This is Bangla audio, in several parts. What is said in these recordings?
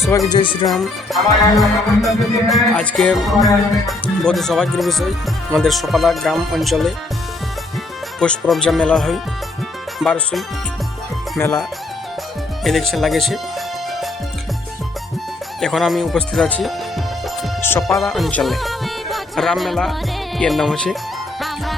সবাইকে জয় শ্রীরাম। আজকে বহুত সৌভাগ্যের বিষয়, আমাদের সপাদা গ্রাম অঞ্চলে পৌষ পরব যা মেলা হয়। বারোশই মেলা ইলেকশন লাগেছে। এখন আমি উপস্থিত আছি সপাদা অঞ্চলে। রাম মেলা, এর নাম হচ্ছে।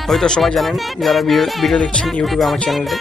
হয়তো সবাই জানেন, যারা ভিডিও দেখছেন ইউটিউবে আমার চ্যানেলে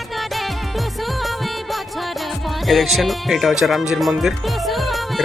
ইলেকশন এটা হচ্ছে রামজির মন্দির।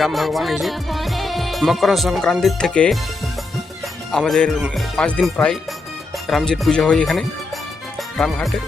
রাম ভগবান এই যে মকর সংক্রান্তির থেকে আমাদের পাঁচ দিন প্রায় রামজির পুজো হয় এখানে, রামঘাটে।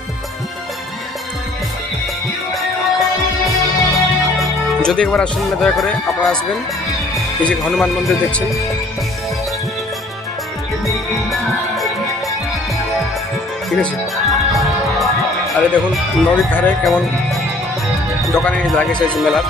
যদি একবার আসেন না, দয়া করে আপনারা আসবেন। এই যে হনুমান মন্দির দেখছেন। ঠিক আছে? আরে দেখুন, নদীর ধারে কেমন দোকানে লাগিয়েছে এই মেলার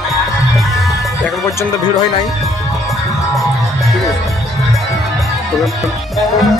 এখন পর্যন্ত ভিড় হয় নাই।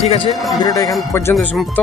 ঠিক আছে, ভিডিওটা এখান পর্যন্ত সমাপ্ত।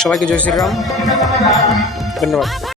সবাইকে জয় শ্রীরাম। ধন্যবাদ।